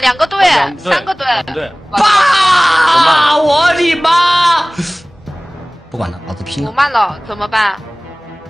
两个队，三个队。对。爸，我的妈！不管了，老子拼了。我慢了，怎么办？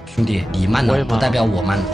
兄弟，你慢了不代表我慢了。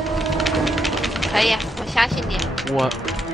可以，我相信你。我，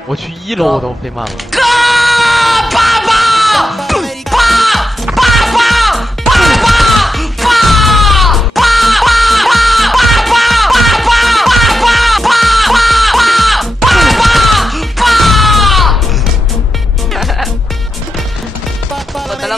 我去一楼我都飞慢了。哥，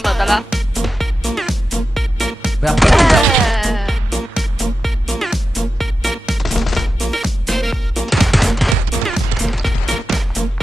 不要！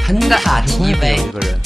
喷塔 TV，一个人。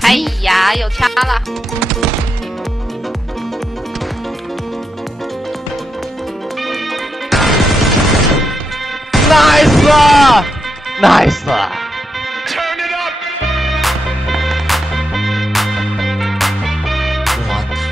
哎呀，有枪了！Nice，Nice。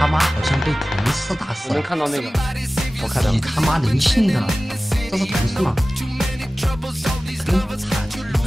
他妈好像被同事打死了。能看到那个？我看到。你他妈人性的？这是同事吗？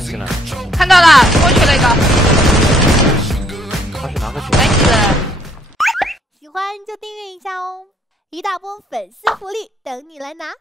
进来。看到了，过去那个。他去拿个？没死。喜欢就订阅一下哦，一大波粉丝福利等你来拿。